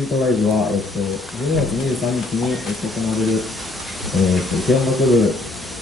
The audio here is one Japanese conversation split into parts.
ミ、ートライブは、えっと、12月23日に、えっと、行われる、えっと、軽音楽部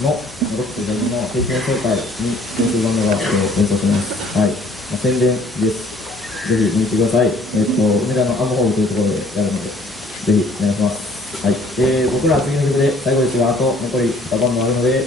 のロック大事の定期演奏会に出演するバンドが、えー、演奏します。はい。まあ、宣伝です。ぜひ見に来てください。えっと、梅田のアムホールというところでやるので、ぜひお願いします。はい。えー、僕らは次の曲で最後ですが、あと残り2バンドあるので、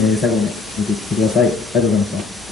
えー、最後まで見てきてください。ありがとうございました。